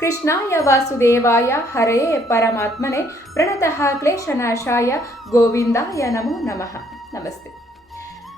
ಕೃಷ್ಣಾಯ ವಾಸುದೇವಾಯ, ಹರೆಯೇ ಪರಮಾತ್ಮನೆ, ಪ್ರಣತಃ ಕ್ಲೇಶನಾಶಾಯ, ಗೋವಿಂದಾಯ ನಮೋ ನಮಃ. ನಮಸ್ತೆ.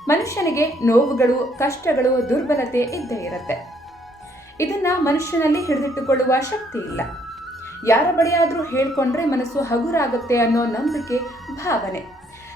ಮನುಷ್ಯನಿಗೆ ನೋವುಗಳು, ಕಷ್ಟಗಳು, ದುರ್ಬಲತೆ ಇದ್ದೇ ಇರುತ್ತೆ. ಇದನ್ನ ಮನುಷ್ಯನಲ್ಲಿ ಹಿಡಿದಿಟ್ಟುಕೊಳ್ಳುವ ಶಕ್ತಿ ಇಲ್ಲ. ಯಾರ ಬಳಿಯಾದರೂ ಹೇಳ್ಕೊಂಡ್ರೆ ಮನಸ್ಸು ಹಗುರಾಗುತ್ತೆ ಅನ್ನೋ ನಂಬಿಕೆ, ಭಾವನೆ.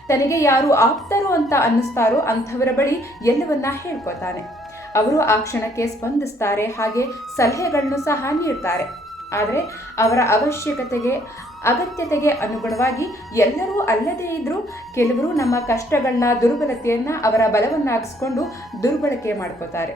ತನಗೆ ಯಾರು ಆಪ್ತರು ಅಂತ ಅನ್ನಿಸ್ತಾರೋ ಅಂಥವರ ಬಳಿ ಎಲ್ಲವನ್ನ ಹೇಳ್ಕೊತಾನೆ. ಅವರು ಆ ಕ್ಷಣಕ್ಕೆ ಸ್ಪಂದಿಸ್ತಾರೆ, ಹಾಗೆ ಸಲಹೆಗಳನ್ನು ಸಹ ನೀಡ್ತಾರೆ. ಆದರೆ ಅವರ ಅವಶ್ಯಕತೆಗೆ, ಅಗತ್ಯತೆಗೆ ಅನುಗುಣವಾಗಿ ಎಲ್ಲರೂ ಅಲ್ಲದೇ ಇದ್ದರೂ ಕೆಲವರು ನಮ್ಮ ಕಷ್ಟಗಳನ್ನ, ದುರ್ಬಲತೆಯನ್ನು ಅವರ ಬಲವನ್ನಾಗಿಸ್ಕೊಂಡು ದುರ್ಬಳಕೆ ಮಾಡ್ಕೋತಾರೆ.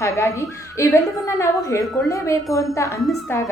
ಹಾಗಾಗಿ ಇವೆಲ್ಲವನ್ನ ನಾವು ಹೇಳ್ಕೊಳ್ಳೇಬೇಕು ಅಂತ ಅನ್ನಿಸ್ದಾಗ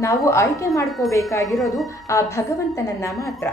ನಾವು ಆಯ್ಕೆ ಮಾಡ್ಕೋಬೇಕಾಗಿರೋದು ಆ ಭಗವಂತನನ್ನ ಮಾತ್ರ.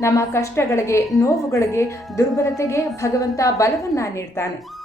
ನಮ್ಮ ಕಷ್ಟಗಳಿಗೆ, ನೋವುಗಳಿಗೆ, ದುರ್ಬಲತೆಗೆ ಭಗವಂತ ಬಲವನ್ನ ನೀಡ್ತಾನೆ.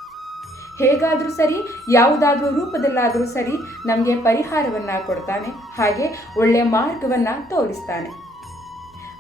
ಹೇಗಾದರೂ ಸರಿ, ಯಾವುದಾದ್ರೂ ರೂಪದಲ್ಲಾದರೂ ಸರಿ ನಮಗೆ ಪರಿಹಾರವನ್ನು ಕೊಡ್ತಾನೆ, ಹಾಗೆ ಒಳ್ಳೆಯ ಮಾರ್ಗವನ್ನು ತೋರಿಸ್ತಾನೆ.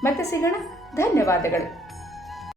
ಮತ್ತೆ ಸಿಗೋಣ, ಧನ್ಯವಾದಗಳು.